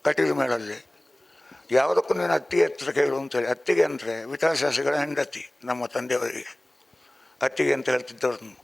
ಕಟೀಲು ಮೇಳಲ್ಲಿ. ಯಾವುದಕ್ಕೂ ನೀನು ಅತ್ತಿ ಹತ್ರ ಕೇಳು ಅಂತೇಳಿ ಅತ್ತಿಗೆ ಅಂದರೆ ವಿಠಾಶಾಸಿಗಳ ಹೆಂಡತಿ, ನಮ್ಮ ತಂದೆಯವರಿಗೆ. ಅತ್ತಿಗೆ ಅಂತ ಹೇಳ್ತಿದ್ದವ್ರನ್ನು.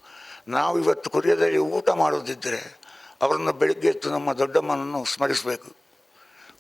ನಾವು ಇವತ್ತು ಕುರಿಯದಲ್ಲಿ ಊಟ ಮಾಡೋದಿದ್ದರೆ ಅವರನ್ನು ಬೆಳಿಗ್ಗೆ ಎತ್ತು ನಮ್ಮ ದೊಡ್ಡಮ್ಮನನ್ನು ಸ್ಮರಿಸಬೇಕು.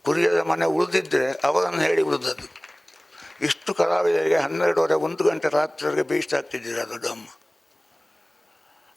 ಕುರಿಯದ ಮನೆ ಉಳಿದಿದ್ದರೆ ಅವರನ್ನು ಹೇಳಿ ಉಳಿದದ್ದು. ಇಷ್ಟು ಕಲಾವಿದರಿಗೆ ಹನ್ನೆರಡುವರೆ ಒಂದು ಗಂಟೆ ರಾತ್ರಿವರೆಗೆ ಬೇಯಿಸ್ತಾಗ್ತಿದ್ದೀರ ದೊಡ್ಡಮ್ಮ?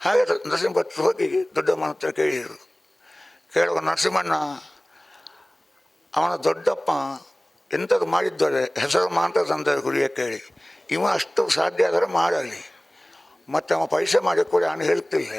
ಹಾಗೆ ನರಸಿಂಹ ಭಟ್ರು ಹೋಗಿ ದೊಡ್ಡಮ್ಮನ ಹತ್ರ ಕೇಳಿದರು. ಕೇಳುವ ನರಸಿಂಹಣ್ಣ, ಅವನ ದೊಡ್ಡಪ್ಪ ಎಂಥದ್ದು ಮಾಡಿದ್ದಾರೆ ಹೆಸರು ಮಾತ್ರ ತಂದರೆ ಗುರಿಯ ಕೇಳಿ. ಇವ ಅಷ್ಟು ಸಾಧ್ಯ ಆದರೆ ಮಾಡಲಿ. ಮತ್ತು ಅವ ಪೈಸೆ ಮಾಡಿ ಕೂಡ ನಾನು ಹೇಳ್ತಿಲ್ಲ.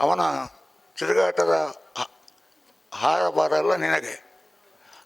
ಅವನ ತಿರುಗಾಟದ ಹಾರ ಬಾರ ಎಲ್ಲ ನಿನಗೆ.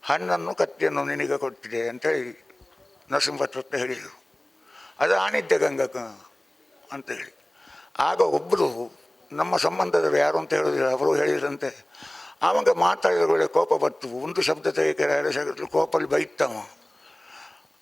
ಹಣ್ಣನ್ನು, ಕತ್ತಿಯನ್ನು ನಿನಗೆ ಕೊಟ್ಟಿದೆ ಅಂತೇಳಿ ನರಸಿಂಹಭಟ್ರ ಹತ್ರ ಹೇಳಿದರು. ಅದು ಗಂಗಕ ಅಂತ ಹೇಳಿ. ಆಗ ಒಬ್ಬರು ನಮ್ಮ ಸಂಬಂಧದವರು ಯಾರು ಅಂತ ಹೇಳಿದ್ರು ಅವರು ಹೇಳಿದ್ರಂತೆ ಆವಾಗ ಮಾತಾಡಿದ ವೇಳೆ ಕೋಪ ಬರ್ತು ಒಂದು ಶಬ್ದ ಎರಡು ಶಬ್ದ ಕೋಪಲ್ಲಿ ಬೈತವ.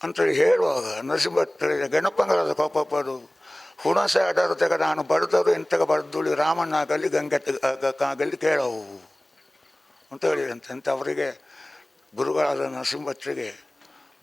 ಅಂತೇಳಿ ಹೇಳುವಾಗ ನರಸಿಂಹ ಗಣಪಂಗಲದ ಕೋಪ ಬರು. ಹುಣಸೆ ಅಡರು ತೆಗ ನಾನು ಬರೆದವರು ಎಂತಗ ಬರೆದುಳಿ ರಾಮಣ್ಣ ಆಗಲಿ ಗಂಗೆ ಆಗಲಿ ಕೇಳವು ಅಂತ ಹೇಳಿದಂತೆ ಅಂತ ಅವರಿಗೆ ಗುರುಗಳಾದ ನರಸಿಂಹತ್ರಿಗೆ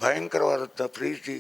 ಭಯಂಕರವಾದಂಥ ಪ್ರೀತಿ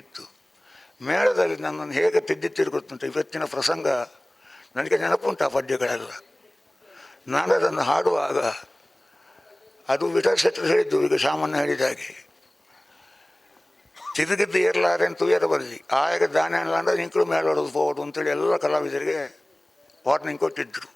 ಇತ್ತು. ಮೇಳದಲ್ಲಿ ನನ್ನನ್ನು ಹೇಗೆ ತಿದ್ದಿತ್ತಿರು ಗೊತ್ತುಂಟು ಇವತ್ತಿನ ಪ್ರಸಂಗ ನನಗೆ ನೆನಪುಂಟು ಆ ಪದ್ಯಗಳೆಲ್ಲ. ನಾನು ಅದನ್ನು ಹಾಡುವಾಗ ಅದು ವಿಠಲ್ ಶೆಟ್ಟರು ಹೇಳಿದ್ದು, ಈಗ ಸಾಮಾನ್ಯ ಹೇಳಿದ ಹಾಗೆ. ತಿರುಗಿದ್ದು ಏರ್ಲಾರೆ ಅಂತ ಬರಲಿ. ಆಗ ದಾನ ಅಂದರೆ ನಿಂಕಳು ಹೊಡೆದು ಹೋಗೋದು ಅಂತೇಳಿ ಎಲ್ಲ ಕಲಾವಿದರಿಗೆ ವಾರ್ನಿಂಗ್ ಕೊಟ್ಟಿದ್ದರು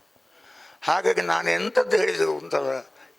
ಹಾಗಾಗಿ ನಾನು ಎಂಥದ್ದು ಹೇಳಿದರು ಅಂತ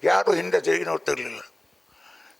ಯಾರು ಹಿಂದೆ ತಿರುಗಿ ನೋಡ್ತಿರ್ಲಿಲ್ಲ.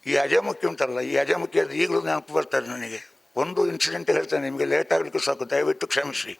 ಈ ಅಜಮುಖಿ ಉಂಟಲ್ಲ, ಈ ಅಜಮುಖಿ ಅದು ಈಗಲೂ ನೆನಪು ಬರ್ತಾರೆ ನನಗೆ. ಒಂದು ಇನ್ಸಿಡೆಂಟ್ ಹೇಳ್ತೇನೆ ನಿಮಗೆ ಲೇಟ್ ಆಗಲಿಕ್ಕೆ ಸಾಕು, ದಯವಿಟ್ಟು ಕ್ಷಮಿಸಿ.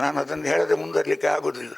ನಾನು ಅದನ್ನು ಹೇಳದೆ ಮುಂದರಲಿಕ್ಕೆ ಆಗೋದಿಲ್ಲ.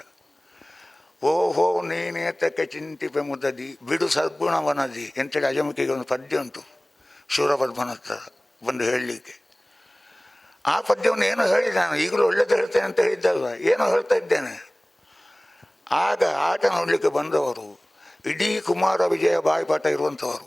ಓಹೋ ನೀನೇತಕ್ಕೆ ಚಿಂತಿಪೆ ಮುದ್ದದಿ ಬಿಡು ಸದ್ಗುಣವನದಿ ಅಂತೇಳಿ ಅಜಮುಖಿಗೆ ಒಂದು ಪದ್ಯ ಉಂಟು ಶೂರಪದ್ಮನ ಹತ್ರ ಬಂದು ಹೇಳಲಿಕ್ಕೆ. ಆ ಪದ್ಯವನ್ನು ಏನೋ ಹೇಳಿದ್ದೆ ನಾನು, ಈಗಲೂ ಒಳ್ಳೇದು ಹೇಳ್ತೇನೆ ಅಂತ ಹೇಳಿದ್ದಲ್ಲ ಏನೋ ಹೇಳ್ತಾ ಇದ್ದೇನೆ. ಆಗ ಆಟ ನೋಡಲಿಕ್ಕೆ ಬಂದವರು, ಇಡೀ ಕುಮಾರ ವಿಜಯ ಬಾಯಿಪಾಠ ಇರುವಂಥವರು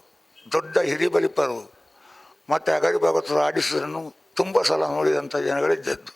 ದೊಡ್ಡ ಹಿರಿಬಲಿಪರು ಮತ್ತು ಅಗಡಿ ಭಗವತರು ಆಡಿಸಿದ್ರನ್ನು ತುಂಬ ಸಲ ನೋಡಿದಂಥ ಜನಗಳಿದ್ದದ್ದು.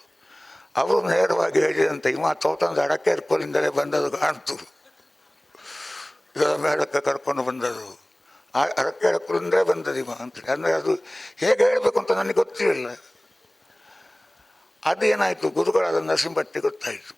ಅವರು ನೇರವಾಗಿ ಹೇಳಿದಂತೆ, ಇವ ತೋಟದ ಅಡಕೆ ಬಂದದು ಕಾಣ್ತು. ಇದರ ಮೇಳಕ್ಕೆ ಕರ್ಕೊಂಡು ಬಂದದು ಆ ಅಡಕೆ ಎರ್ಕೊಲಿಂದಲೇ ಬಂದದ್ದು ಇವ, ಅಂತೇಳಿ. ಅಂದರೆ ಅದು ಹೇಗೆ ಹೇಳಬೇಕು ಅಂತ ನನಗೆ ಗೊತ್ತಿರಲಿಲ್ಲ. ಅದೇನಾಯಿತು ಗುರುಗಳಾದ ನರಸಿಂಹಟ್ಟಿ ಗೊತ್ತಾಯಿತು.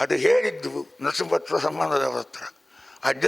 ಅದು ಹೇಳಿದ್ದು ನರಸಿಂಹಟ್ಟರ ಸಂಬಂಧದವರ ಹತ್ರ. ಅಜ್ಜ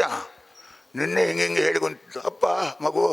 ನಿನ್ನೆ ಹಿಂಗೆ ಹಿಂಗೆ ಹೇಳಿಕೊಂಡಿದ್ದು ಅಪ್ಪ, ಮಗು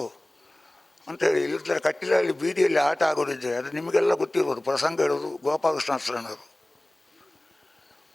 ಅಂತೇಳಿ ಕಟ್ಟಿಲ್ಲ ಕಟ್ಟಿಲಲ್ಲಿ ಬೀದಿಯಲ್ಲಿ ಆಟ ಆಗೋದಿದ್ದರೆ ಅದು ನಿಮಗೆಲ್ಲ ಗೊತ್ತಿರ್ಬೋದು, ಪ್ರಸಂಗ ಹೇಳೋದು ಗೋಪಾಲಕೃಷ್ಣ ಶರಣರು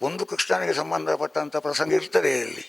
ಒಂದು ಕೃಷ್ಣನಿಗೆ ಸಂಬಂಧಪಟ್ಟಂಥ ಪ್ರಸಂಗ ಇರ್ತದೆ ಇಲ್ಲಿ.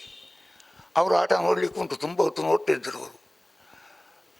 ಅವರು ಆಟ ನೋಡಲಿಕ್ಕೆ ಉಂಟು, ತುಂಬ ಹೊತ್ತು ನೋಡ್ತಿದ್ದರು ಅವರು.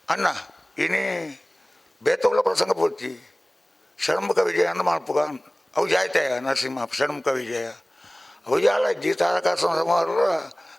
ಅಣ್ಣ ಇನ್ನೇ ಬೇತವಳ ಪ್ರಸಂಗ ಪೂರ್ತಿ, ಷಣ್ಮುಖ ವಿಜಯ ಅನ್ನ ಮಾಡ್ಪುಗ ಅವು ಜಾಯ್ತಾಯ ನರಸಿಂಹ, ಷಣ್ಮುಖ ವಿಜಯ ಅವು ಜಾಲ ತಾರಕಾಸನ ಸಮಾರ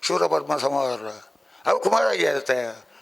ಶೂರಪದ್ಮ ಸಮಾರ ಅವು ಕುಮಾರ ಇರುತ್ತೆ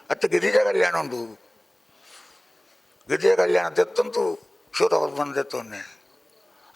ಅತ್ತ, ಗಿರಿಜಾ ಕಲ್ಯಾಣ ಉಂಟು. ಗಿರಿಜಾ ಕಲ್ಯಾಣ ತೆತ್ತಂತೂ ಶೂರಪದ್ಮನ ತೆತ್ತೊನ್ನೆ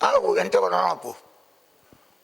ಆಗು ಎಂಟ ಬರೋಣಪ್ಪು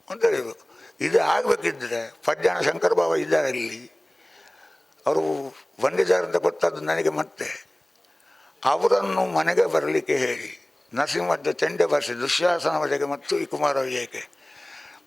ಅಂತ ಹೇಳಿದ್ರು ಇದು ಆಗಬೇಕಿದ್ರೆ ಪಡ್ಯಾಣ ಶಂಕರ ಬಾಬಾ ಇದ್ದಾರೆ ಇಲ್ಲಿ. ಅವರು ಬಂದಿದ್ದಾರಂತ ಗೊತ್ತಾದ್ದು ನನಗೆ ಮತ್ತೆ. ಅವರನ್ನು ಮನೆಗೆ ಬರಲಿಕ್ಕೆ ಹೇಳಿ. ನರಸಿಂಹದ್ದು ಚೆಂಡೆ ಬರೆಸಿ, ದುಶ್ಯಾಸನ ವಜೆಗೆ ಮತ್ತು ಈ ಕುಮಾರ ವಿಜಯಕ್ಕೆ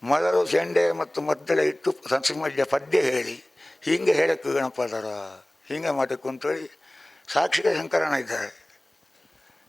ಮೊದಲು ಚೆಂಡೆ ಮತ್ತು ಮದ್ದಳೆ ಇಟ್ಟು ನರಸಿಂಹಜ್ಜ ಪದ್ಯ ಹೇಳಿ. ಹೀಗೆ ಹೇಳಕ್ಕೆ ಗಣಪ ಅದಾರ? ಹಿಂಗೆ ಮಾಡಬೇಕು ಅಂತೇಳಿ ಸಾಕ್ಷಿಗೆ ಶಂಕರಣ ಇದ್ದಾರೆ.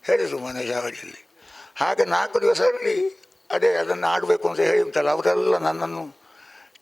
ಹೇಳಿದರು ಮನೆ ಜಾವಳಿಯಲ್ಲಿ ಹಾಗೆ ನಾಲ್ಕು ದಿವಸದಲ್ಲಿ ಅದೇ ಅದನ್ನು ಆಡಬೇಕು ಅಂತ ಹೇಳಿಬಿಟ್ಟಲ್ಲ ಅವರೆಲ್ಲ ನನ್ನನ್ನು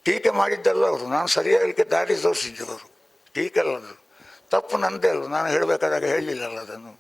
ಟೀಕೆ ಮಾಡಿದ್ದಲ್ಲ ಅವರು. ನಾನು ಸರಿಯಾಗಲಿಕ್ಕೆ ದಾರಿ ಅವರು. ಟೀಕೆ ಅಲ್ಲ ತಪ್ಪು ನನ್ನದೇ ಅಲ್ಲ. ನಾನು ಹೇಳಬೇಕಾದಾಗ ಹೇಳಲಿಲ್ಲಲ್ಲ ಅದನ್ನು.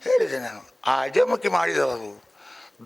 ಹೇಳಿದೆ ನಾನು. ಆ ಅಜಮುಖಿ ಮಾಡಿದವರು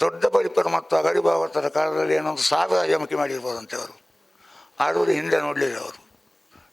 ದೊಡ್ಡ ಪರಿಪರ ಮತ್ತು ಅಗಡಿ ಭಾಗವತರ ಕಾಲದಲ್ಲಿ ಏನೊಂದು ಸಾವಿರ ಅಜಮುಖಿ ಮಾಡಿರ್ಬೋದಂತೆ ಅವರು. ಆದರೂ ಹಿಂದೆ ನೋಡಲಿಲ್ಲ ಅವರು.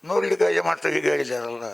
ನೋಡಲಿಕ್ಕೆ ಅಜ ಮಾಡ್ತಾರೆ ಹೀಗೆ ಹೇಳಿದಾರಲ್ಲ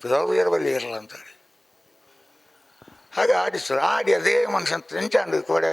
ಪ್ರೌಢಿಯರ ಬಳಿ ಇರಲ್ಲ ಅಂತೇಳಿ ಹಾಗೆ ಆಡಿಸ್ತಾರೆ ಆಡಿ ಅದೇ ಅಂತ ತೆಂಚಾಂಡು ಕೊಡೆ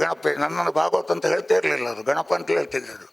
ಗಣಪ ನನ್ನನ್ನು ಭಾಗವತ ಅಂತ ಹೇಳ್ತಾ ಇರಲಿಲ್ಲ ಅದು, ಗಣಪ ಅಂತ ಹೇಳ್ತಿದ್ದರು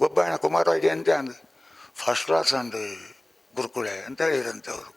ಗೊಬ್ಬಣ್ಣ ಕುಮಾರರಾಜ ಅಂತ ಅಂದು ಫಸ್ಟ್ ಕ್ಲಾಸ್ ಅಂದು ಗುರುಕುಳೆ ಅಂತ ಹೇಳಿದ್ರಂತೆ ಅವರು.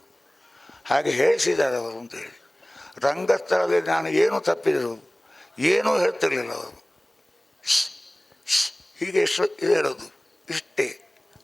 ಹಾಗೆ ಹೇಳಿಸಿದ್ದಾರೆ ಅವರು ಅಂತೇಳಿ ರಂಗಸ್ಥಳದಲ್ಲಿ ನಾನು ಏನು ತಪ್ಪಿದರು ಏನೂ ಹೇಳ್ತಿರ್ಲಿಲ್ಲ ಅವರು. ಹೀಗೆ ಇಷ್ಟು ಇದು ಹೇಳೋದು ಇಷ್ಟೇ.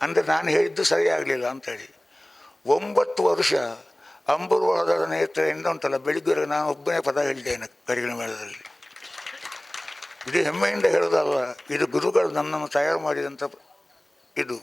ಅಂದರೆ ನಾನು ಹೇಳಿದ್ದು ಸರಿಯಾಗಲಿಲ್ಲ ಅಂತೇಳಿ. ಒಂಬತ್ತು ವರ್ಷ ಅಂಬುರುವಾದ ನೇತ್ರದಿಂದ ಉಂಟಲ್ಲ, ಬೆಳಿಗ್ಗೆ ನಾನು ಒಬ್ಬನೇ ಪದ ಹೇಳಿದ್ದೇನೆ ಕಡಿಗಿನ ಮೇಳದಲ್ಲಿ. ಇದು ಹೆಮ್ಮೆಯಿಂದ ಹೇಳೋದಲ್ಲ ಇದು ಗುರುಗಳು ನನ್ನನ್ನು ತಯಾರು ಮಾಡಿದಂಥ ಇದು.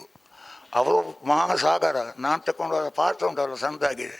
ಅವರು ಮಹಾಸಾಗರ, ನಾನು ತಗೊಂಡು ಪಾತ್ರ ಉಂಟಲ್ಲ, ಸಣ್ಣದಾಗಿದೆ.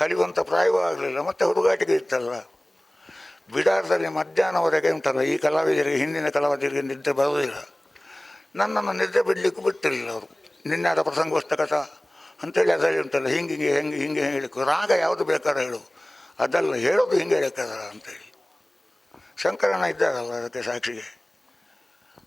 ಕಲಿಯುವಂಥ ಪ್ರಾಯವೂ ಆಗಲಿಲ್ಲ, ಮತ್ತು ಹುಡುಗಾಟಿಗೆ ಇತ್ತಲ್ಲ. ಬಿಡಾರದಲ್ಲಿ ಮಧ್ಯಾಹ್ನವರೆಗೆ ಉಂಟಲ್ಲ, ಈ ಕಲಾವಿದರಿಗೆ, ಹಿಂದಿನ ಕಲಾವಿದರಿಗೆ ನಿದ್ದೆ ಬರೋದಿಲ್ಲ ನನ್ನನ್ನು ನಿದ್ದೆ ಬಿಡಲಿಕ್ಕೂ ಬಿಟ್ಟಿರಲಿಲ್ಲ ಅವರು. ನಿನ್ನಾದ ಪ್ರಸಂಗೋಸ್ತಕತ ಅಂತೇಳಿ ಅದರಲ್ಲಿ ಉಂಟಲ್ಲ ಹಿಂಗೆ ಹಿಂಗೆ, ಹೆಂಗೆ, ಹಿಂಗೆ ಹೇಳಿಕು, ರಾಗ ಯಾವುದು ಬೇಕಾದ್ರೆ ಹೇಳು. ಅದೆಲ್ಲ ಹೇಳೋದು ಹಿಂಗೆ ಹೇಳಕ್ಕದ ಅಂತೇಳಿ ಶಂಕರನ ಇದ್ದಾರಲ್ಲ ಅದಕ್ಕೆ ಸಾಕ್ಷಿಗೆ.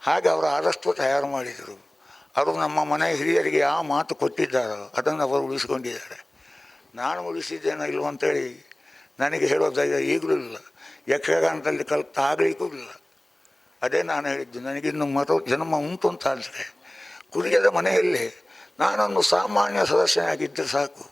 ಹಾಗೆ ಅವರು ಆದಷ್ಟು ತಯಾರು ಮಾಡಿದರು. ಅವರು ನಮ್ಮ ಮನೆ ಹಿರಿಯರಿಗೆ ಯಾವ ಮಾತು ಕೊಟ್ಟಿದ್ದಾರೋ. ಅದನ್ನು ಅವರು ಉಳಿಸ್ಕೊಂಡಿದ್ದಾರೆ. ನಾನು ಉಳಿಸಿದ್ದೇನೋ ಇಲ್ವಂತೇಳಿ ನನಗೆ ಹೇಳೋದು ಈಗಲೂ ಇಲ್ಲ. ಯಕ್ಷಗಾನದಲ್ಲಿ ಕಲ್ತ ಆಗಲಿಕ್ಕೂ ಇಲ್ಲ. ಅದೇ ನಾನು ಹೇಳಿದ್ದು, ನನಗಿನ್ನು ಮರು ಜನ್ಮ ಉಂಟು ಅಂತ ಆದರೆ, ಕುರಿಯದ ಮನೆಯಲ್ಲಿ ನಾನೊಂದು ಸಾಮಾನ್ಯ ಸದಸ್ಯನಾಗಿದ್ದರೆ ಸಾಕು.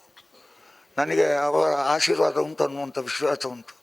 ನನಗೆ ಅವರ ಆಶೀರ್ವಾದ ಉಂಟು ಅನ್ನುವಂಥ ವಿಶ್ವಾಸ ಉಂಟು.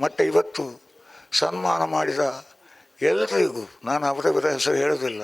ಮತ್ತು ಇವತ್ತು ಸನ್ಮಾನ ಮಾಡಿದ ಎಲ್ಲರಿಗೂ ನಾನು ಅವರವರ ಹೆಸರು ಹೇಳೋದಿಲ್ಲ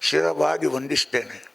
ಶಿರಬಾಗಿ ವಂದಿಸ್ತೇನೆ.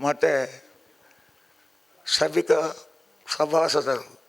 ಮತ್ತು ಸಭಿಕ ಸಭಾಸದರು,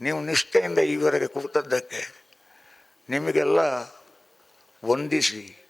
ನೀವು ನಿಷ್ಠೆಯಿಂದ ಈವರೆಗೆ ಕೂತದ್ದಕ್ಕೆ ನಿಮಗೆಲ್ಲ ವಂದಿಸಿ.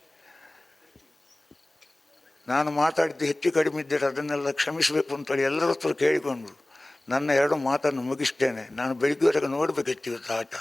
ನಾನು ಮಾತಾಡಿದ್ದು ಹೆಚ್ಚು ಕಡಿಮೆ ಇದ್ದರೆ ಅದನ್ನೆಲ್ಲ ಕ್ಷಮಿಸಬೇಕು ಅಂತೇಳಿ ಎಲ್ಲರ ಹತ್ರ ಕೇಳಿಕೊಂಡು ನನ್ನ ಎರಡು ಮಾತನ್ನು ಮುಗಿಸ್ತೇನೆ. ನಾನು ಬೆಳಿಗ್ಗೆವರೆಗೆ ನೋಡಬೇಕಿತ್ತು ಆಟ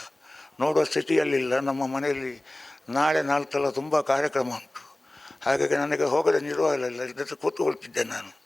ನೋಡುವ ಸ್ಥಿತಿಯಲ್ಲಿಲ್ಲ. ನಮ್ಮ ಮನೆಯಲ್ಲಿ ನಾಳೆ ನಾಲ್ಕಲ್ಲ ತುಂಬ ಕಾರ್ಯಕ್ರಮ ಉಂಟು. ಹಾಗಾಗಿ ನನಗೆ ಹೋಗದೆ ನಿರ್ವಾಹ ಇಲ್ಲ. ಇದಕ್ಕೆ ಕೂತ್ಕೊಳ್ತಿದ್ದೆ ನಾನು.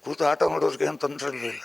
ಕೂತು ಆಟ ನೋಡೋದಕ್ಕೆ ಏನು ತೊಂದರೆ ಇರಲಿಲ್ಲ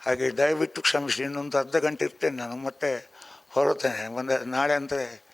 ಹಾಗೆ ದಯವಿಟ್ಟು ಕ್ಷಮಿಸಿ. ಇನ್ನೊಂದು ಅರ್ಧ ಗಂಟೆ ಇರ್ತೇನೆ ನಾನು. ಮತ್ತೆ ಹೊರತೇನೆ ಬಂದ ನಾಳೆ ಅಂದರೆ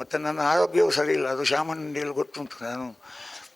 ಮತ್ತು ನನ್ನ ಆರೋಗ್ಯವೂ ಸರಿ ಇಲ್ಲ. ಅದು ಶಾಮಂಡಿಯಲ್ಲಿ ಗೊತ್ತುಂಟು. ನಾನು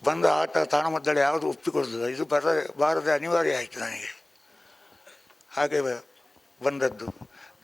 ಬಂದ ಆಟ, ತಾಣಮದ್ದಳೆ ಯಾವುದು ಒಪ್ಪಿಕೊಡ್ತದೆ ಇದು ಬರ ಬಾರದೆ ಅನಿವಾರ್ಯ ಆಯಿತು ನನಗೆ. ಹಾಗೆ ಬಂದದ್ದು.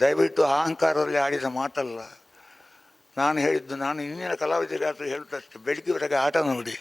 ದಯವಿಟ್ಟು ಅಹಂಕಾರದಲ್ಲಿ ಆಡಿದ ಮಾತಲ್ಲ. ನಾನು ಹೇಳಿದ್ದು, ನಾನು ಇಂದಿನ ಕಲಾವಿದರಿಗಾದರೂ ಹೇಳುತ್ತಷ್ಟೆ ಬೆಳಗ್ಗೆವರೆಗೆ ಆಟ ನೋಡಿ.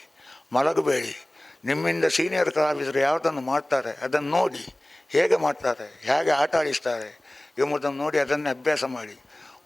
ಮಲಗಬೇಡಿ. ನಿಮ್ಮಿಂದ ಸೀನಿಯರ್ ಕಲಾವಿದರು ಯಾವುದನ್ನು ಮಾಡ್ತಾರೆ, ಅದನ್ನು ನೋಡಿ. ಹೇಗೆ ಮಾಡ್ತಾರೆ, ಹೇಗೆ ಆಟ ಆಡಿಸ್ತಾರೆ ಎಂಬುದನ್ನು ನೋಡಿ, ಅದನ್ನು ಅಭ್ಯಾಸ ಮಾಡಿ.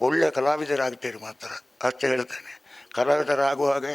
ಒಳ್ಳೆಯ ಕಲಾವಿದರಾಗ್ತೀರಿ ಮಾತ್ರ, ಅಷ್ಟೇ ಹೇಳ್ತೇನೆ. ಕಲಾವಿದರಾಗುವಾಗೆ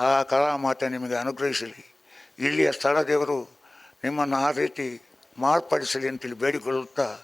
ಆ ಕಲಾ ಮಾತೆ ನಿಮಗೆ ಅನುಗ್ರಹಿಸಲಿ. ಇಲ್ಲಿಯ ಸ್ಥಳ ದೇವರು ನಿಮ್ಮನ್ನು ಆ ರೀತಿ ಮಾರ್ಪಡಿಸಲಿ ಅಂತೇಳಿ ಬೇಡಿಕೊಳ್ಳುತ್ತಾ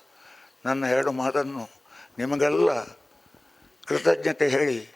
ನನ್ನ ಎರಡು ಮಾತನ್ನು ನಿಮಗೆಲ್ಲ ಕೃತಜ್ಞತೆ ಹೇಳಿ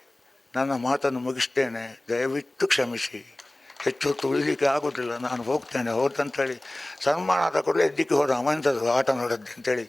ನನ್ನ ಮಾತನ್ನು ಮುಗಿಸ್ತೇನೆ. ದಯವಿಟ್ಟು ಕ್ಷಮಿಸಿ. ಹೆಚ್ಚು ಹೊತ್ತು ಉಳಿಲಿಕ್ಕೆ ಆಗೋದಿಲ್ಲ. ನಾನು ಹೋಗ್ತೇನೆ ಹೋದಂಥೇಳಿ ಸನ್ಮಾನ ಆದ ಕೂಡಲೇ ಎದ್ದಿಕ್ಕೆ ಹೋದ ಅವಂಥದ್ದು ಆಟ ನೋಡದ್ದು ಅಂತೇಳಿ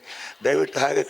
ದಯವಿಟ್ಟು ಹಾಗೆ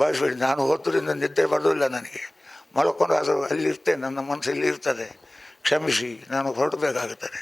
ಭಾವಿಸ್ಬೇಡಿ ನಾನು ಹೋದ್ರಿಂದ ನಿದ್ದೆ ಬರೋದಿಲ್ಲ ನನಗೆ. ಮಲ್ಕೊಂಡು ಆದರೂ ಅಲ್ಲಿ ಇರ್ತೇನೆ, ನನ್ನ ಮನಸ್ಸು ಇಲ್ಲಿ ಇರ್ತದೆ. ಕ್ಷಮಿಸಿ, ನಾನು ಹೊರಡಬೇಕಾಗುತ್ತದೆ.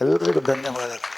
ಎಲ್ಲರಿಗೂ ಧನ್ಯವಾದಗಳು.